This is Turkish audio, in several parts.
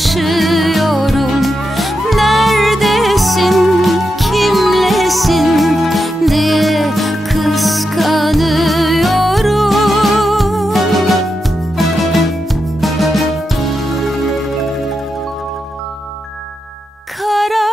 yaşıyorum Neredesin, kimlesin diye kıskanıyorum Kara,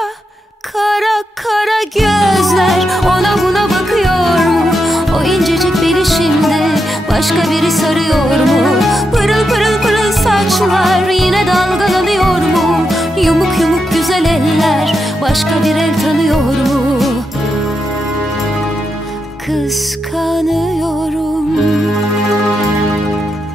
kara, kara gözler ona buna bakıyor mu? O incecik beli şimdi başka biri sarıyor mu? Başka bir el tanıyor mu? Kıskanıyorum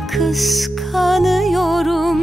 Kıskanıyorum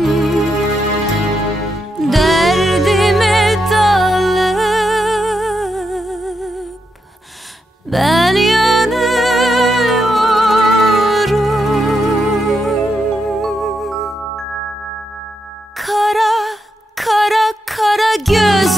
Derdime dalıp Ben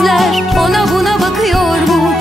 gözler Ona buna bakıyor mu?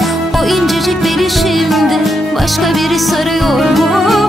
O incecik beli şimdi Başka biri sarıyor mu?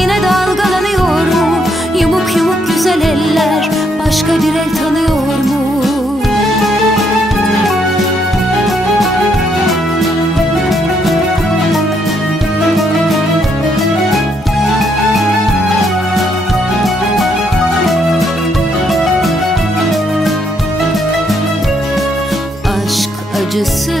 Acısı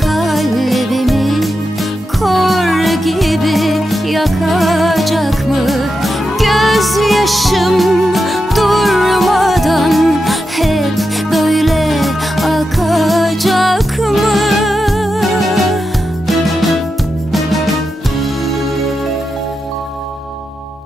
kalbimi kor gibi yakacak mı? Gözyaşım durmadan hep böyle akacak mı?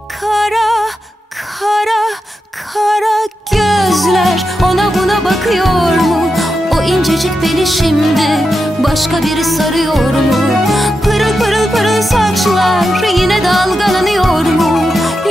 Kara, kara, kara gözler ona buna bakıyor başka biri sarıyor mu? Pırıl pırıl pırıl saçlar yine dalgalanıyor mu?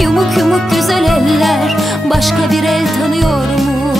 Yumuk yumuk güzel eller başka bir el tanıyor mu?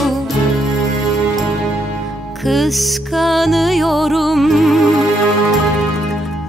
Kıskanıyorum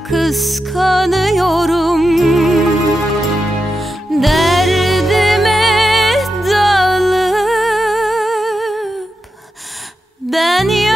Kıskanıyorum Derdime dalıp Ben yanıyorum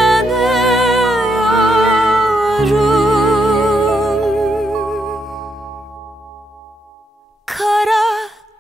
Kara,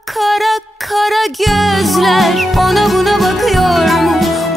kara, kara gözler ona buna bakıyor mu?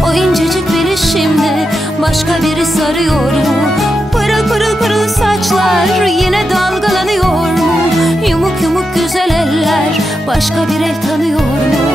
O incecik beli şimdi başka biri sarıyor mu? Pırıl pırıl pırıl saçlar yine dalgalanıyor mu? Yumuk yumuk güzel eller başka bir el tanıyor mu?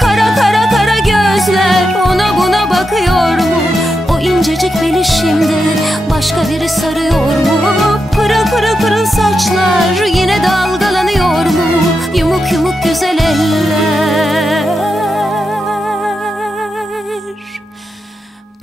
Kara kara kara gözler ona buna bakıyor mu? O incecik beli şimdi başka biri sarıyor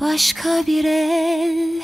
Başka bir el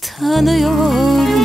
tanıyor